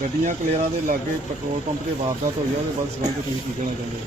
ਗੱਡੀਆਂ ਕਲੇਰਾਂ ਦੇ ਲਾਗੇ ਪੈਟਰੋਲ ਪੰਪ ਤੇ ਵਾਰਦਾਤ ਹੋਈ ਆ, ਉਹਦੇ ਬਾਅਦ ਸਬੰਧ ਤੁਸੀਂ ਕੀ ਕਹਿਣਾ ਚਾਹੁੰਦੇ ਹੋ?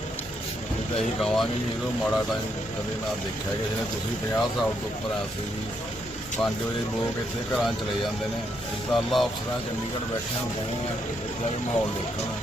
ਤਾਂ ਇਹੀ ਕਹਾਂਗੇ ਜੀ ਇਹਨੂੰ ਮਾੜਾ ਟਾਈਮ ਕਦੇ ਨਾ ਦੇਖਿਆ ਗਿਆ ਜਿਹਨੇ ਤੁਸੀਂ 50 ਸਾਲ ਤੋਂ ਉੱਪਰ ਐਸੇ ਜੀ। 5 ਵਜੇ ਲੋਕ ਇੱਥੇ ਘਰਾਂ ਚਲੇ ਜਾਂਦੇ ਨੇ। ਇਸ ਅਫਸਰਾਂ ਚੰਡੀਗੜ੍ਹ ਬੈਠਿਆਂ ਹੁੰਦੇ ਨੇ ਜਾ ਕੇ ਮਾਹੌਲ ਦੇਖਣ।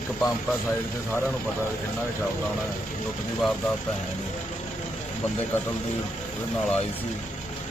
ਇੱਕ ਪੰਪ ਆ ਸਾਈਡ ਤੇ, ਸਾਰਿਆਂ ਨੂੰ ਪਤਾ ਕਿੰਨਾ ਕੁ ਚੱਲਦਾ ਹੋਣਾ। ਲੁੱਟ ਦੀ ਵਾਰਦਾਤ ਤਾਂ ਹੈ ਨਹੀਂ। ਬੰਦੇ ਕਤਲ ਦੀ ਉਹਦੇ ਨਾਲ ਆਈ ਸੀ।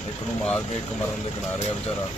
ਇੱਕ ਨੂੰ ਮਾਰ ਕੇ, ਇੱਕ ਮਰਨ ਦੇ ਕਿਨਾਰੇ ਆ ਵਿਚਾਰਾ।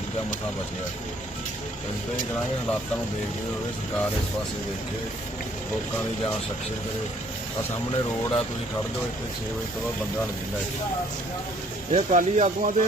ਦੂਜਾ ਮਸਾਂ ਬਚਿਆ। ਇਸ ਤਰ੍ਹਾਂ ਹੀ ਕਰਾਂਗੇ ਹਾਲਾਤਾਂ ਨੂੰ ਦੇਖਦੇ ਹੋਏ ਸਰਕਾਰ ਇਸ ਪਾਸੇ ਦੇਖੇ ਲੋਕਾਂ ਦੀ ਜਾਨ ਸੁਰੱਖਿਅਤ ਕਰੇ। ਆ ਸਾਹਮਣੇ ਰੋਡ ਆ ਤੁਸੀਂ ਖੜ ਜਾਓ ਇੱਥੇ 6 ਵਜੇ ਤੋਂ ਬਾਅਦ ਬੰਦਾ ਨਹੀਂ ਦਿੰਦਾ ਇਹ ਅਕਾਲੀ ਆਗੂਆਂ ਦੇ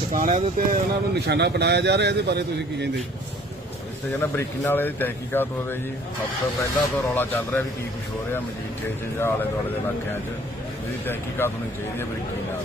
ਟਿਕਾਣਿਆਂ ਦੇ ਉੱਤੇ ਉਹਨਾਂ ਨੂੰ ਨਿਸ਼ਾਨਾ ਬਣਾਇਆ ਜਾ ਰਿਹਾ ਇਹਦੇ ਬਾਰੇ ਤੁਸੀਂ ਕੀ ਕਹਿੰਦੇ? ਇੱਥੇ ਕਹਿੰਦਾ ਬਰੀਕੀ ਨਾਲ ਇਹਦੀ ਤਹਿਕੀਕਾਤ ਹੋਵੇ ਜੀ। ਸਭ ਤੋਂ ਪਹਿਲਾਂ ਤਾਂ ਰੌਲਾ ਚੱਲ ਰਿਹਾ ਵੀ ਕੀ ਕੁਝ ਹੋ ਰਿਹਾ ਮਜੀਠੇ 'ਚ ਜਾਂ ਆਲੇ ਦੁਆਲੇ ਦੇ ਇਲਾਕਿਆਂ 'ਚ। ਇਹਦੀ ਤਹਿਕੀਕਾਤ ਹੋਣੀ ਚਾਹੀਦੀ ਹੈ ਬਰੀਕੀ ਨਾਲ।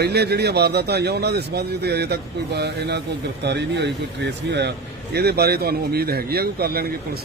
ਪਹਿਲੇ ਜਿਹੜੀਆਂ ਵਾਰਦਾਤਾਂ ਹੋਈਆਂ ਉਹਨਾਂ ਦੇ ਸੰਬੰਧ ਵਿੱਚ ਅਜੇ ਤੱਕ ਕੋਈ ਇਹਨਾਂ ਕੋਲ ਗ੍ਰਿਫਤਾਰੀ ਨਹੀਂ ਹੋਈ ਕੋਈ ਟ੍ਰੇਸ ਨਹੀਂ ਹੋਇਆ। ਇਹਦੇ ਬਾਰੇ ਤੁਹਾਨੂੰ ਉਮੀਦ ਹੈਗੀ ਆ ਕਿ ਕਰ ਲੈਣਗੇ ਪੁਲਿਸ?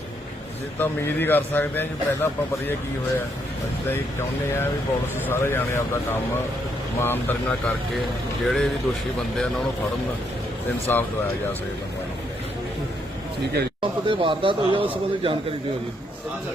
ਜੇ ਤਾਂ ਉਮੀਦ ਹੀ ਕਰ ਸਕਦੇ ਹਾਂ ਜੀ ਪਹਿਲਾਂ ਆਪਾਂ ਵਧੀਆ ਕੀ ਹੋਇਆ। ਅਸੀਂ ਇਹ ਚਾਹੁੰਦੇ ਆ ਵੀ ਪੁਲਿਸ ਸਾਰੇ ਜਾਣੇ ਆਪਦਾ ਕੰਮ ਇਮਾਨਦਾਰੀ ਨਾਲ ਕਰਕੇ ਜਿਹੜੇ ਵੀ ਦੋਸ਼ੀ ਬੰਦੇ ਆ ਉਹਨਾਂ ਨੂੰ ਫੜਨ ਤੇ ਇਨਸਾਫ ਦਿਵਾਇਆ ਜਾ ਸਕੇ ਬੰਦਿਆਂ ਨੂੰ। ਠੀਕ ਹੈ ਜੀ। ਪੰਪ ਤੇ ਵਾਰਦਾਤ ਹੋਈ ਆ ਉਸ ਸੰਬੰਧੀ ਜਾਣਕਾਰੀ ਦਿਓ ਜੀ।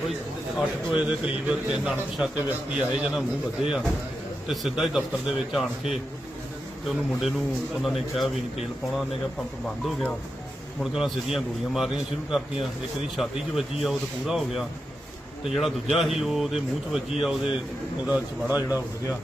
ਕੋਈ 8 ਵਜੇ ਦੇ ਕਰੀਬ ਤਿੰਨ ਅਣਪਛਾਤੇ ਵਿਅਕਤੀ ਆਏ ਜਿਹਨਾਂ ਮੂੰਹ ਬੱਧੇ ਆ। ਤੇ ਸਿੱਧਾ ਹੀ ਦਫ਼ਤਰ ਦੇ ਵਿੱਚ ਆਣ ਕੇ ਤੇ ਉਹਨੂੰ ਮੁੰਡੇ ਨੂੰ ਉਹਨਾਂ ਨੇ ਕਿਹਾ ਵੀ ਤੇਲ ਪਾਉਣਾ ਉਹਨੇ ਕਿਹਾ ਪੰਪ ਬੰਦ ਹੋ ਗਿਆ। ਮੁੜ ਕੇ ਉਹਨਾਂ ਸਿੱਧੀਆਂ ਗੋਲੀਆਂ ਮਾਰਨੀਆਂ ਸ਼ੁਰੂ ਕਰਤੀਆਂ। ਇੱਕ ਦੀ ਛਾਤੀ 'ਚ ਵੱਜੀ ਆ ਉਹ ਤਾਂ ਪੂਰਾ ਹੋ ਗਿਆ। ਤੇ ਜਿਹੜਾ ਦੂਜਾ ਸੀ ਉਹ ਉਹਦੇ ਮੂੰਹ 'ਚ ਵੱਜੀ ਆ ਉਹਦੇ ਉਹਦਾ ਚਵਾੜਾ ਜਿਹੜਾ ਉੱਡ ਗਿਆ।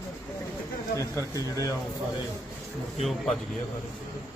ਇਸ ਕਰਕੇ ਜਿਹੜੇ ਆ ਉਹ ਸਾਰੇ ਮੁੜ ਕੇ ਉਹ ਭੱਜ ਗਏ ਆ ਸਾਰੇ।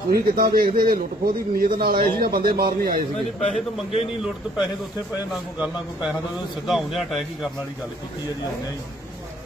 ਤੁਸੀਂ ਕਿੱਦਾਂ ਦੇਖਦੇ ਜੇ ਲੁੱਟ ਖੋਹ ਦੀ ਨੀਅਤ ਨਾਲ ਆਏ ਸੀ ਜਾਂ ਬੰਦੇ ਮਾਰਨ ਹੀ ਆਏ ਨਹੀਂ ਸੀ ਪੈਸੇ ਤਾਂ ਮੰਗੇ ਨਹੀਂ ਲੁੱਟ ਤੇ ਪੈਸੇ ਤਾਂ ਉੱਥੇ ਪਏ ਨਾ ਕੋਈ ਗੱਲ ਨਾ ਕੋਈ ਪੈਸਾ ਤਾਂ ਸਿੱਧਾ ਆਉਂਦਿਆਂ ਅਟੈਕ ਹੀ ਕਰਨ ਵਾਲੀ ਗੱਲ ਕੀਤੀ ਹੈ ਜੀ ਆਉਂਦਿਆਂ ਹੀ।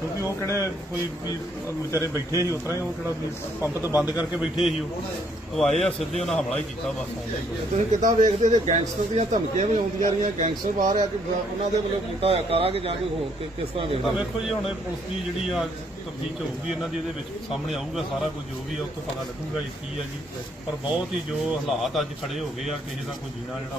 ਕਿਉਂਕਿ ਉਹ ਕਿਹੜੇ ਕੋਈ ਵੀ ਵਿਚਾਰੇ ਬੈਠੇ ਸੀ ਉਤਰਾ ਹੀ ਉਹ ਕਿਹੜਾ ਵੀ ਪੰਪ ਤੋਂ ਬੰਦ ਕਰਕੇ ਬੈਠੇ ਸੀ ਉਹ। ਉਹ ਆਏ ਆ ਸਿੱਧੇ ਉਹਨਾਂ ਹਮਲਾ ਹੀ ਕੀਤਾ ਬਸ ਆਉਂਦੇ ਹੀ ਤੁਸੀਂ ਕਿੱਦਾਂ ਵੇਖਦੇ ਜੇ ਗੈਂਗਸਟਰ ਦੀਆਂ ਧਮਕੀਆਂ ਵੀ ਆਉਂਦੀਆਂ ਰਹੀਆਂ ਗੈਂਗਸਟਰ ਬਾਹਰ ਆ ਕਿ ਉਹਨਾਂ ਦੇ ਵੱਲੋਂ ਕੀਤਾ ਹੋਇਆ ਕਰਾਂਗੇ ਜਾਂ ਕੋਈ ਹੋਰ ਕਿ- ਕਿਸ ਤਰ੍ਹਾਂ ਤਾਂ ਵੇਖਦੇ ਵੇਖੋ ਜੀ ਹੁਣ ਇਹ ਪੁਲਿਸ ਦੀ ਜਿਹੜੀ ਆ ਤਫਤੀਸ਼ ਹੋਊਗੀ ਇਹਨਾਂ ਦੀ ਇਹਦੇ ਵਿੱਚ ਸਾਹਮਣੇ ਆਊਗਾ ਸਾਰਾ ਕੁਝ ਜੋ ਵੀ ਆ ਤੋਂ ਪਤਾ ਲੱਗੂਗਾ ਜੀ ਕੀ ਹੈ ਜੀ। ਪਰ ਬਹੁਤ ਹੀ ਜੋ ਹਾਲਾਤ ਅੱਜ ਖੜੇ ਹੋ ਗਏ ਆ ਕਿਸੇ ਦਾ ਕੋਈ ਜੀਣਾ ਜਿਹੜਾ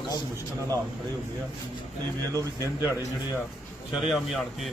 ਬਹੁਤ ਮੁਸ਼ਕਲ ਹਾਲਾਤ ਖੜੇ ਹੋ ਗਏ ਆ। ਤੇ ਵੇਖ ਲਓ ਵੀ ਦਿਨ ਦਿਹਾੜੇ ਜਿਹੜੇ ਆ ਸ਼ਰੇਆਮ ਹੀ ਆਣ ਕੇ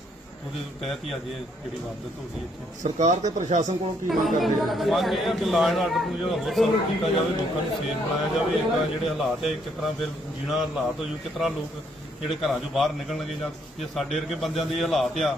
ਉਹਦੇ ਤਹਿਤ ਹੀ ਅੱਜ ਇਹ ਜਿਹੜੀ ਵਾਰਦਾਤ ਹੋ ਗਈ ਇੱਥੇ। ਸਰਕਾਰ ਤੇ ਪ੍ਰਸ਼ਾਸਨ ਕੋਲੋਂ ਕੀ ਮੰਗ ਕਰਦੇ ਹੋ? ਮੰਗ ਇਹ ਆ ਕਿ ਲਾਇਨ ਆਰਡਰ ਨੂੰ ਜਿਹੜਾ ਹੋਰ ਸਖਤ ਕੀਤਾ ਜਾਵੇ ਲੋਕਾਂ ਨੂੰ ਸੇਫ ਬਣਾਇਆ ਜਾਵੇ। ਤਰ੍ਹਾਂ ਜਿਹੜੇ ਹਾਲਾਤ ਹੈ ਕਿਸ ਤਰ੍ਹਾਂ ਫਿਰ ਜੀਣਾ ਹਾਲਾਤ ਹੋ ਜੂ ਕਿਸ ਤਰ੍ਹਾਂ ਲੋਕ ਜਿਹੜੇ ਘਰਾਂ ਚੋਂ ਬਾਹਰ ਨਿਕਲਣਗੇ ਜਾਂ ਜੇ ਸਾਡੇ ਵਰਗੇ ਬੰਦਿਆਂ ਦੇ ਹਾਲਾਤ ਆ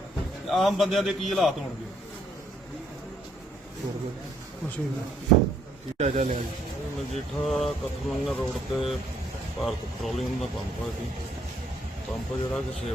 ਆਮ ਬੰਦਿਆਂ ਦੇ ਕੀ ਹਾਲਾਤ ਹੋਣਗੇ? ਠੀਕ ਹੈ ਜਾ ਲਿਆ ਜੀ? ਮਜੀਠਾ ਕਥਮੰਗਾ ਰੋਡ ਤੇ ਭਾਰਤ ਪੈਟਰੋਲੀਅਮ ਦਾ ਪੰਪ ਹੈ ਜੀ। ਪੰਪ ਜਿਹੜਾ ਕਿ